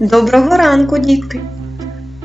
Доброго ранку, дітки!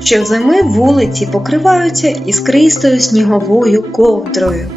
Щозими вулиці покриваються іскристою сніговою ковдрою.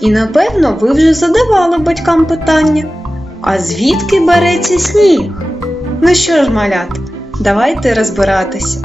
І напевно ви вже задавали батькам питання: а звідки береться сніг? Ну що ж, малят, давайте розбиратися,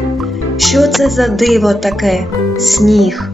що це за диво таке сніг?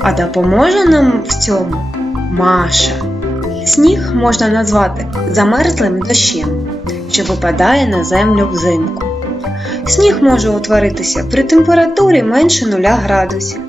А допоможе нам в цьому Маша. Сніг можна назвати замерзлим дощем, що випадає на землю взимку. Сніг може утворитися при температурі менше 0 градусів.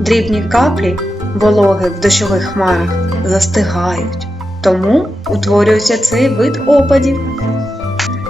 Дрібні каплі вологи в дощових хмарах застигають, тому утворюється цей вид опадів.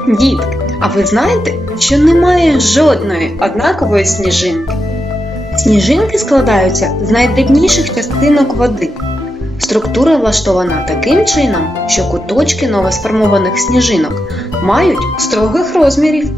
Дітки, а ви знаєте, що немає жодної однакової сніжинки? Сніжинки складаються з найдрібніших частинок води. Структура влаштована таким чином, що куточки новосформованих сніжинок мають строгих розмірів.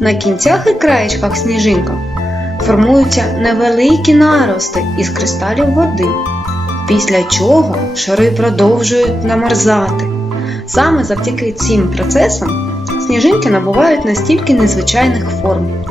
На кінцях і краєчках сніжинка формуються невеликі нарости із кристалів води, після чого шари продовжують намерзати. Саме завдяки цим процесам сніжинки набувають настільки незвичайних форм.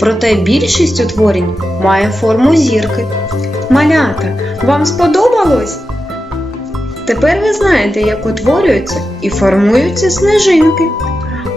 Проте більшість утворень має форму зірки. Малята, вам сподобалось? Тепер ви знаєте, як утворюються і формуються сніжинки.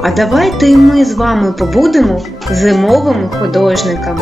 А давайте і ми з вами побудемо зимовими художниками.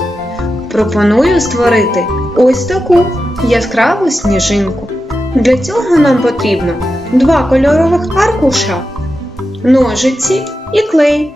Пропоную створити ось таку яскраву сніжинку. Для цього нам потрібно два кольорових аркуша, ножиці і клей.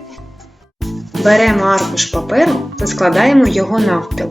Беремо аркуш паперу та складаємо його навпіл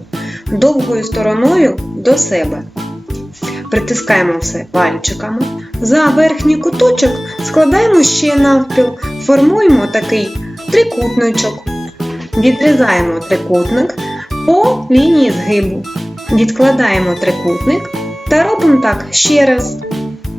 довгою стороною до себе. Притискаємо все пальчиками. За верхній куточок складаємо ще навпіл, формуємо такий трикутничок. Відрізаємо трикутник по лінії згибу. Відкладаємо трикутник та робимо так ще раз.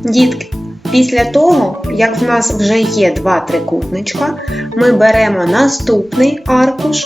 Дітки, після того, як в нас вже є два трикутничка, ми беремо наступний аркуш,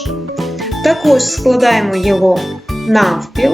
також складаємо його навпіл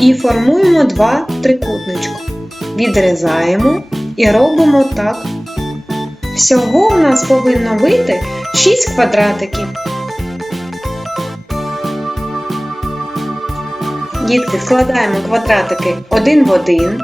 і формуємо два трикутничка. Відрізаємо і робимо так. Всього в нас повинно вийти 6 квадратиків. Дітки, складаємо квадратики один в один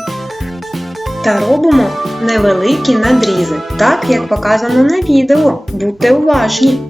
та робимо невеликі надрізи, так як показано на відео. Будьте уважні.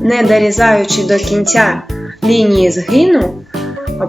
Не дорізаючи до кінця лінії згину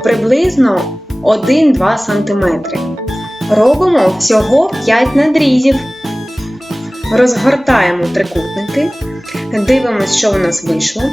приблизно 1-2 см. Робимо всього 5 надрізів. Розгортаємо трикутники, дивимося, що у нас вийшло.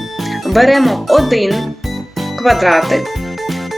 Беремо один квадратик,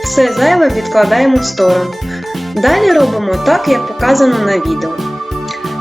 все зайве відкладаємо в сторону. Далі робимо так, як показано на відео.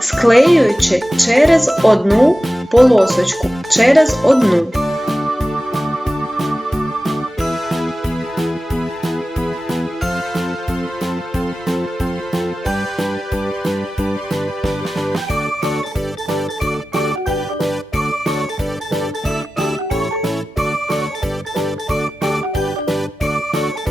Склеюючи через одну полосочку, через одну.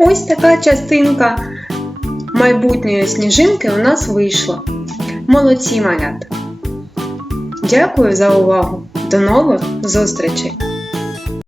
Ось така частинка майбутньої сніжинки у нас вийшла. Молодці малята! Дякую за увагу! До нових зустрічей!